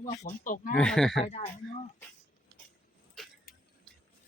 งว่าฝนตกนะเราจะไปได้ไหมเนาะ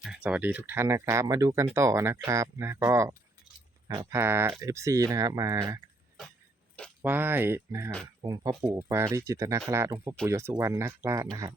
อะสวัสดีทุกท่านนะครับ มาดูกันต่อนะครับนะก็อ่าพา FC นะครับมาไหว้นะฮะองค์พ่อปู่ปาริจิตนาคราชองค์พ่อปู่ยศสุวรรณนาคราชนะครับ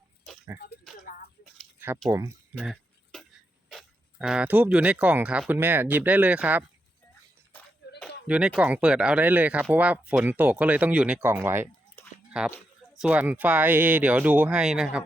นะครับผมนะอ่าทูบอยู่ในกล่องครับ คุณแม่หยิบได้เลยครับ อยู่ในกล่องเปิดเอาได้เลยครับ เพราะว่าฝนตกก็เลยต้องอยู่ในกล่องไว้ครับ ส่วนไฟเดี๋ยวดูให้นะครับ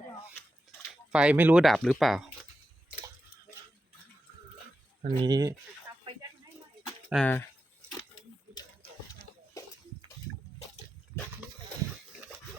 ไฟไม่รู้ดับหรือเปล่า อันนี้ อ่า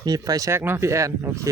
มีไฟแช็กเนาะพี่แอน โอเค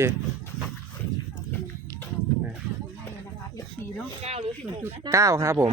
เก้าครับผม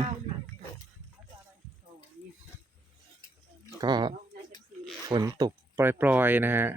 ก็ฝนตกปล่อยๆ นะฮะ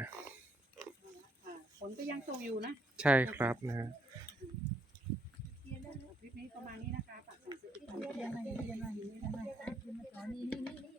นก็ยังตกอยู่นะ ใช่ครับนะฮะคลิปนี้ประมาณนี้นะคะฝากสั่งซื้อติดตามเรียนมาเรียนมาเรียนมาเรียนมาต่อนี่นี่นี่นี่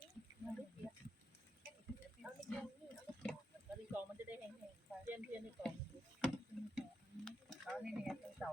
กล่องมันจะได้แห้งๆเทียนเทียนในกล่องเขานี่เนี่ยเป็นเสา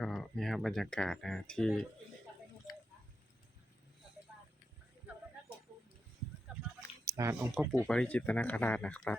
ก็นี่ครับบรรยากาศนะที่ลานองค์พ่อปู่ปริจิตนาคราชนะครับ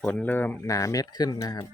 ฝนเริ่มหนาเม็ดขึ้นนะครับ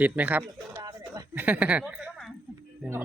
ติดไหมครับเทวดาไปไหนวะรถไปแล้วมา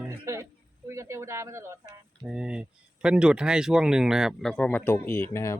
นี่คุยกับเทวดาไปตลอดทาง นี่เพิ่นหยุดให้ช่วงหนึ่งนะครับ แล้วก็มาตกอีกนะครับ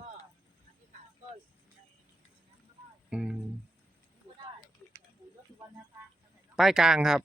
ป้ายกลางครับ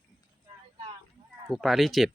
ปูปาริจิต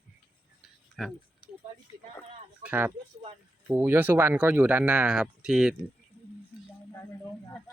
ครับปู่ปาริจิตนาครับยศวรรณปูยศสุวรรณก็อยู่ด้านหน้าครับที่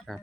ครับ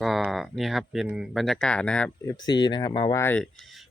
ก็นี่ครับเป็นบรรยากาศนะครับ FC นะครับ มาไหว้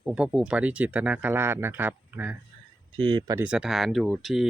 องค์พ่อปู่ปาริจิตนาคราชนะครับนะที่ประดิษฐานอยู่ที่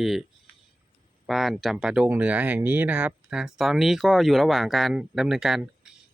บ้านจำปาดงเหนือแห่งนี้นะครับนะตอนนี้ก็อยู่ระหว่างการดำเนินการ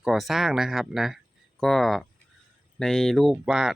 ก่อสร้างนะครับนะก็ในรูปวาด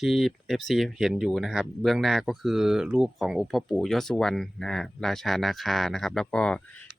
ที่ FC เห็นอยู่นะครับ เบื้องหน้าก็คือรูปขององค์พ่อปู่ยศสุวรรณนะราชานาคานะครับ แล้วก็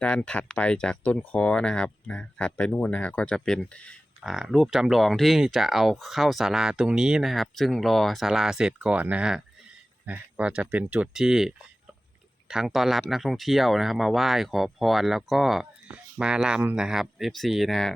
ด้านถัดไปจากต้นคอนะครับนะถัดไปนู่นนะฮะก็จะเป็นอ่ารูปจำลองที่จะเอาเข้าศาลาตรงนี้นะครับ ซึ่งรอศาลาเสร็จก่อนนะฮะนะก็จะเป็นจุดที่ ทั้งต้อนรับนักท่องเที่ยวนะครับ มาไหว้ขอพรแล้วก็มาลำนะครับ FC นะฮะ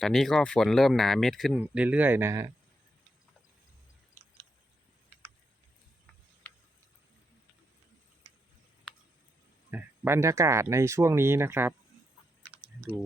ตอนนี้ก็ฝนเริ่มหนาเม็ดขึ้นเรื่อยๆนะฮะนะบรรยากาศในช่วงนี้นะครับ ดู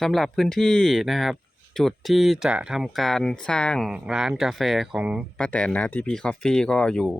สำหรับพื้นที่นะครับจุดที่จะทำการสร้างร้านกาแฟของป้าแตนนะ TP Coffee ก็อยู่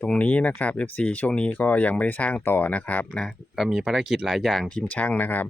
ตรงนี้นะครับ FC ช่วงนี้ก็ยังไม่ได้สร้างต่อนะครับนะเรามีภารกิจหลายอย่างทีมช่างนะครับ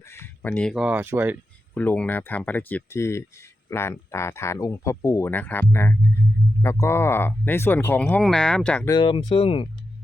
วันนี้ก็ช่วยคุณลุงนะครับทำภารกิจที่ลานตาฐานองค์พ่อปู่นะครับนะ แล้วก็ในส่วนของห้องน้ำจากเดิมซึ่ง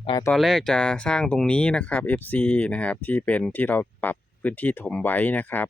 อาตอนแรกจะสร้างตรงนี้นะครับ FC นะครับที่เป็นที่เราปรับพื้นที่ถมไว้นะครับ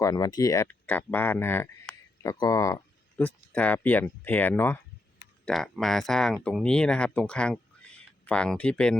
ก่อนวันที่แอดกลับบ้านนะฮะ แล้วก็รู้จะเปลี่ยนแผนเนาะ จะมาสร้างตรงนี้นะครับ ตรงข้างฝั่งที่เป็น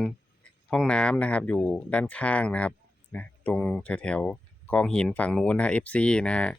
ห้องน้ำนะครับ อยู่ด้านข้างนะครับนะตรงแถวๆกองหินฝั่งนู้นนะ FC นะฮะ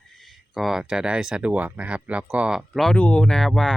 ก็จะได้สะดวกนะครับ แล้วก็รอดูนะครับว่า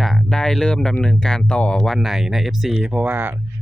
จะได้เริ่มดำเนินการต่อวันไหนนะ FC เพราะว่า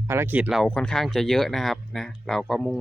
ภารกิจเราค่อนข้างจะเยอะนะครับนะเราก็มุ่ง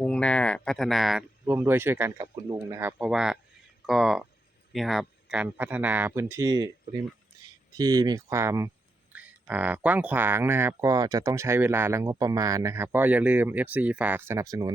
มุ่งหน้าพัฒนา ร่วมด้วยช่วยกันกับคุณลุงนะครับ เพราะว่าก็นี่ครับการพัฒนาพื้นที่ที่มีความกว้างขวางนะครับ ก็จะต้องใช้เวลาและงบประมาณนะครับ ก็อย่าลืม FC ฝากสนับสนุน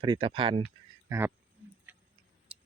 ผลิตภัณฑ์นะครับ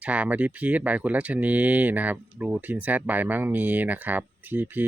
ชามาดิพีทบายคุณรัชนีนะครับดูทินแซดบายมั่งมีนะครับทีพี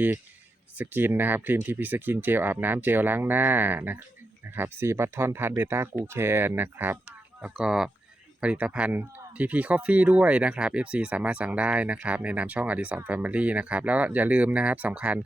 สกินนะครับครีมทีพีสกินเจลอาบน้ำเจลล้างหน้านะนะครับซีบัตทอนพัทเบต้ากูแคนนะครับ แล้วก็ ผลิตภัณฑ์ TP Coffee ด้วยนะครับ FC สามารถสั่งได้นะครับ ในนามช่องอดิสรแฟมิลี่นะครับ แล้วก็อย่าลืมนะครับสำคัญ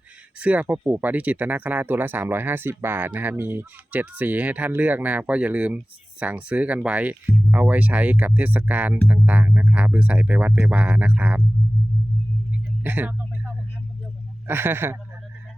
เสื้อพ่อปู่ปาริจิตตนาคราชตัวละ 350 บาทนะครับมี 7 สีให้ท่านเลือกนะครับก็อย่าลืมสั่งซื้อกันไว้ เอาไว้ใช้กับเทศกาลต่างๆนะครับ หรือใส่ไปวัดไปวานะครับเราต้องไปเข้าห้องน้ำคนเดียวก่อน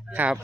นะครับ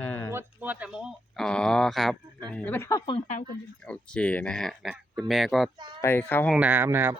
อ่ามัวมัวแต่โมอ๋อครับนี่เดี๋ยวไปเข้าห้องน้ำคนเดียวโอเคนะฮะนะ คุณแม่ก็ไปเข้าห้องน้ำนะครับ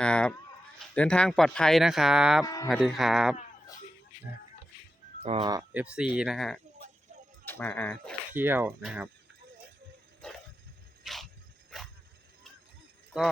ครับ เดินทางปลอดภัยนะครับสวัสดีครับนะก็ FC นะฮะมาเที่ยวนะครับ ก็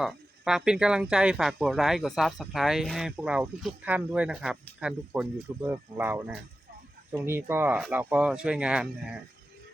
ฝากเป็นกำลังใจฝากกดไลค์กดซับสไครต์ให้พวกเราทุก ๆ ท่านด้วยนะครับ ท่านทุกคนยูทูบเบอร์ของเรานะช่วงนี้ก็เราก็ช่วยงานนะฮะ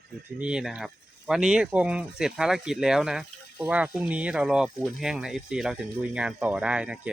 อยู่ที่นี่นะครับ วันนี้คงเสร็จภารกิจแล้วนะ เพราะว่าพรุ่งนี้เรารอปูนแห้งนะ FC เราถึงลุยงานต่อได้นะแก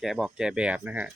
แกบอกแกแบบนะฮะ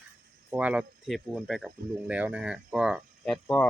เพราะว่าเราเทปูนไปกับคุณลุงแล้วนะฮะ ก็แอดก็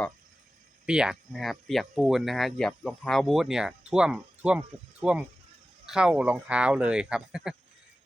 เปียกนะครับ เปียกปูนนะฮะ เหยียบรองเท้าบูทเนี่ยท่วมท่วมท่วมเข้ารองเท้าเลยครับ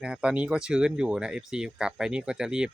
นะตอนนี้ก็ชื้นอยู่นะ FC กลับไปนี่ก็จะรีบ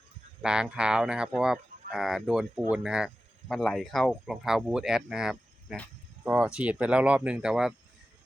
ล้างเท้านะครับ เพราะว่าอ่าโดนปูนนะฮะมันไหลเข้ารองเท้าบูทแอดนะครับนะก็ฉีดไปแล้วรอบนึงแต่ว่า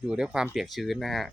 อยู่ด้วยความเปียกชื้นนะฮะ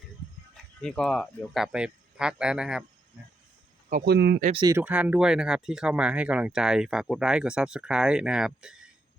นี่ก็เดี๋ยวกลับไปพักแล้วนะครับ ขอบคุณ FC ทุกท่านด้วยนะครับ ที่เข้ามาให้กำลังใจฝากกดไลค์กด Subscribe นะครับ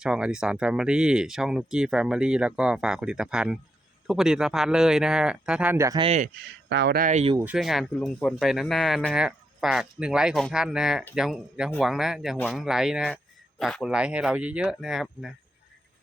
ช่องอดิสรแฟมิลี่ช่องนุกกี้แฟมิลี่แล้วก็ฝากผลิตภัณฑ์ทุกผลิตภัณฑ์เลยนะฮะ ถ้าท่านอยากให้เราได้อยู่ช่วยงานคุณลุงพลไปนานๆนะฮะ ฝากหนึ่งไลค์ของท่านนะฮะ อย่าอย่าหวงนะ อย่าหวงไลค์นะ ฝากกดไลค์ให้เราเยอะๆนะครับนะ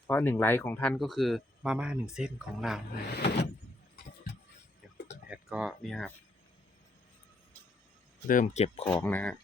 เพราะหนึ่งไลค์ของท่านก็คือมาม่าหนึ่งเส้นของเรานะ ก็นี่ครับ เริ่มเก็บของนะฮะ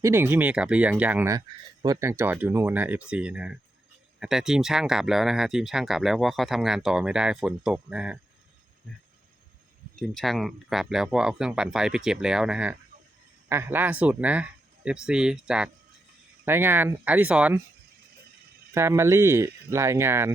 พี่หนึ่งพี่เมย์กลับหรือยังยังนะรถยังจอดอยู่นู่นนะ FC นะฮะแต่ทีมช่างกลับแล้วนะฮะทีมช่างกลับแล้วเพราะเขาทำงานต่อไม่ได้ฝนตกนะฮะทีมช่างกลับแล้วเพราะเอาเครื่องปั่นไฟไปเก็บแล้วนะฮะอะล่าสุดนะ FC จากรายงานอดิสร Family รายงาน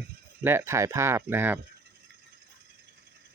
และถ่ายภาพนะครับ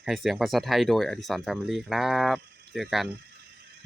ให้เสียงภาษาไทยโดยอดิสรแฟมิลี่ครับ เจอกัน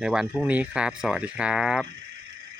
ในวันพรุ่งนี้ครับ สวัสดีครับ